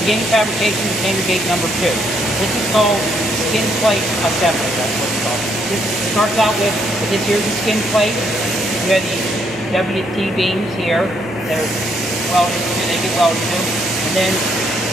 beginning fabrication tainter gate number two. This is called skin plate assembly, that's what it's called. This starts out with, this here's the skin plate. We have these WT beams here. They're welded to, they get welded to. And then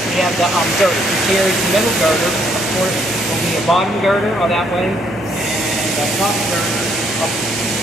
we have the um, girder. This here is the middle girder. Of course, will be a bottom girder on that way, and a top girder up,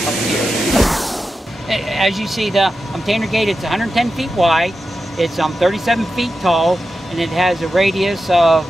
up here. As you see, the um, tainter gate, it's 110 feet wide. It's um, 37 feet tall, and it has a radius of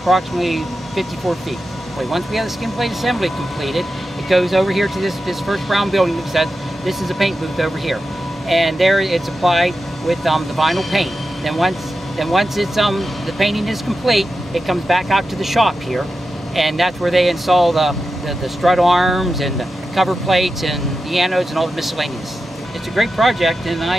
approximately 54 feet. Wait, once we have the skin plate assembly completed, it goes over here to this, this first brown building that says this is a paint booth over here. And there it's applied with um, the vinyl paint. Then once then once it's um the painting is complete, it comes back out to the shop here. And that's where they install the, the, the strut arms and the cover plates and the anodes and all the miscellaneous. It's a great project and I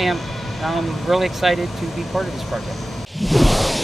am I'm really excited to be part of this project.